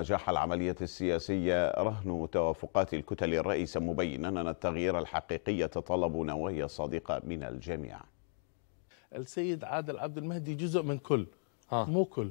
نجاح العملية السياسية رهن توافقات الكتل الرئيسة مبينا أن التغيير الحقيقي يتطلب نوايا صادقة من الجميع. السيد عادل عبد المهدي جزء من كل ها. مو كل.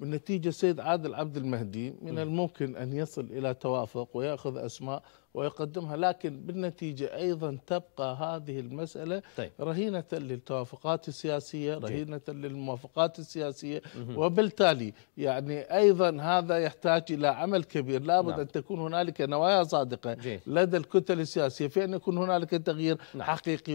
بالنتيجة السيد عادل عبد المهدي من الممكن أن يصل إلى توافق ويأخذ أسماء ويقدمها لكن بالنتيجة أيضا تبقى هذه المسألة طيب. رهينة للتوافقات السياسية رهينة للموافقات السياسية وبالتالي يعني أيضا هذا يحتاج إلى عمل كبير. لابد نعم. أن تكون هنالك نوايا صادقة جيد. لدى الكتل السياسية. في أن يكون هنالك تغيير نعم. حقيقي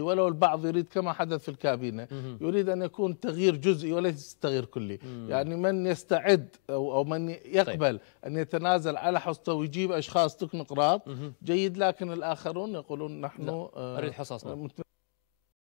ولو البعض يريد كما حدث في الكابينة يريد أن يكون تغيير جزئي وليس تغيير كلي. يعني من يستعد أو, أو من يقبل أن يتنازل على حصته ويجيب أشخاص تكنقراط جيد لكن الآخرون يقولون نحن آه، أريد حصصنا.